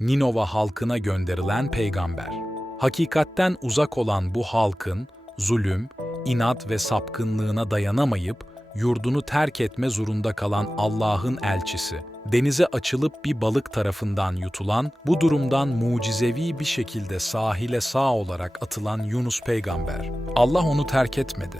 Ninova halkına gönderilen peygamber. Hakikatten uzak olan bu halkın zulüm, inat ve sapkınlığına dayanamayıp yurdunu terk etme zorunda kalan Allah'ın elçisi. Denize açılıp bir balık tarafından yutulan, bu durumdan mucizevi bir şekilde sahile sağ olarak atılan Yunus peygamber. Allah onu terk etmedi.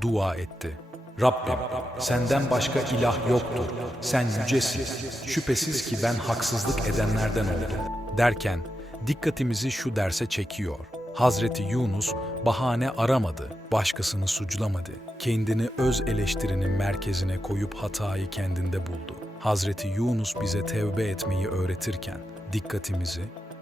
Dua etti. Rabbim, senden başka ilah yoktur. Sen yücesin. Şüphesiz ki ben haksızlık edenlerden oldum. Derken dikkatimizi şu derse çekiyor. Hazreti Yunus bahane aramadı, başkasını suçlamadı. Kendini öz eleştirinin merkezine koyup hatayı kendinde buldu. Hazreti Yunus bize tevbe etmeyi öğretirken dikkatimizi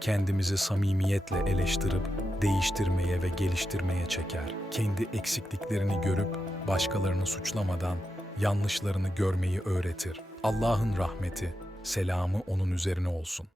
kendimizi samimiyetle eleştirip değiştirmeye ve geliştirmeye çeker. Kendi eksikliklerini görüp başkalarını suçlamadan yanlışlarını görmeyi öğretir. Allah'ın rahmeti, selamı onun üzerine olsun.